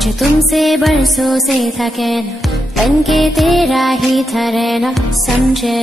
मुझे तुमसे बरसों से था कहना, बन के तेरा ही था रहना, समझे?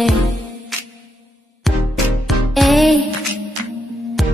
ए,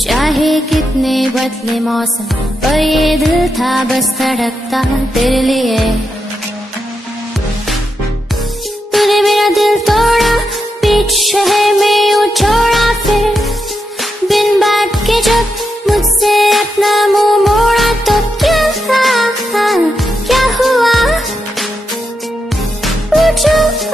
चाहे कितने बदले मौसम, पर ये दिल था बस धड़कता तेरे लिए। तूने मेरा दिल तोड़ा पीछे में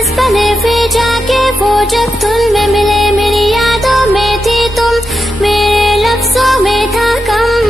से सांस बने फिर जाके वो जब तुम में मिले, मेरी यादों में थी तुम। मेरे लफ्जों में था कम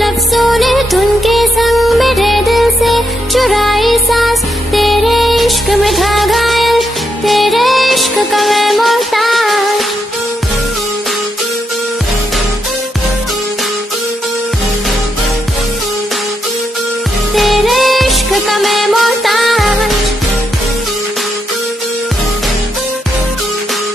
लफ्जों ने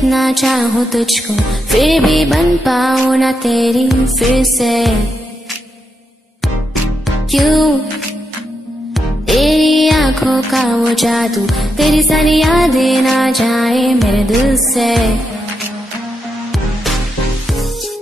कितना चाहूँ तुझको, फिर भी बन पाऊँ ना तेरी फिर से। क्यों? तेरी आँखों का वो जादू, तेरी सारी यादें ना जाए मेरे दिल से।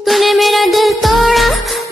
तूने मेरा दिल तोड़ा,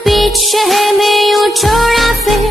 बीच शहर में यूँ छोड़ा फिर।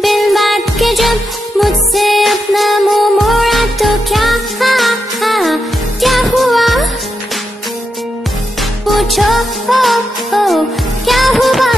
बिन बात के जब मुझसे अपना मुँह मोड़ा तो क्या पूछो ओ, ओ, क्या हुआ?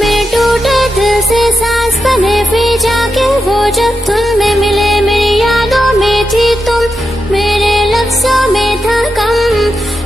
मेरे टूटे दिल से सांस बने फिर जाके वो जब तुम में मिले मेरी यादों में थी तुम मेरे लफ्जों में था कम।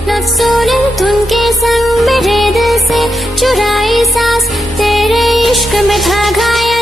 लफ्जों ने धुन के संग मेरे दिल से चुराई सांस तेरे इश्क में था घायल।